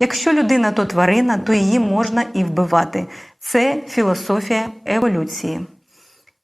Якщо людина то тварина, то її можна і вбивати. Це філософія еволюції.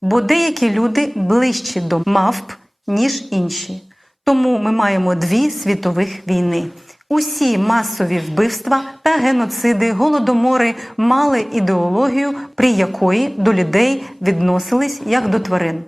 Бо деякі люди ближчі до мавп, ніж інші. Тому ми маємо дві світових війни. Усі масові вбивства та геноциди, голодомори мали ідеологію, при якої до людей відносились як до тварин.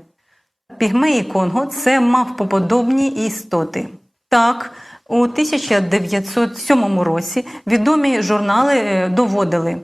Пігмеї Конго це мавпоподобні істоти. Так, у 1907 році відомі журнали е, доводили,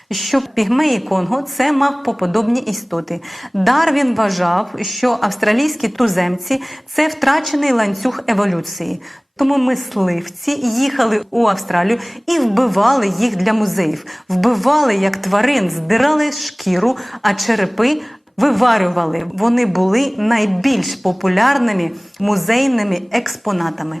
що пігмеї Конго це мавпоподобні істоти. Дарвін вважав, що австралійські туземці це втрачений ланцюг еволюції. Тому мисливці їхали у Австралію і вбивали їх для музеїв. Вбивали як тварин, здирали шкіру, а черепи виварювали. Вони були найбільш популярними музейними експонатами.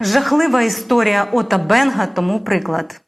Жахлива історія Ота Бенга тому приклад.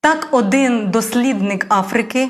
Так, один дослідник Африки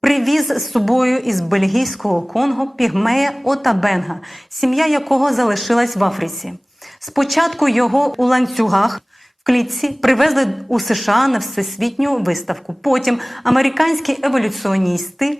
привіз з собою із бельгійського Конго пігмея Ота Бенга, сім'я якого залишилась в Африці. Спочатку його у ланцюгах в клітці привезли у США на всесвітню виставку. Потім американські еволюціоністи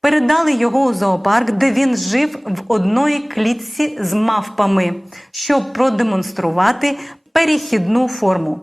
передали його у зоопарк, де він жив в одної клітці з мавпами, щоб продемонструвати перехідну форму.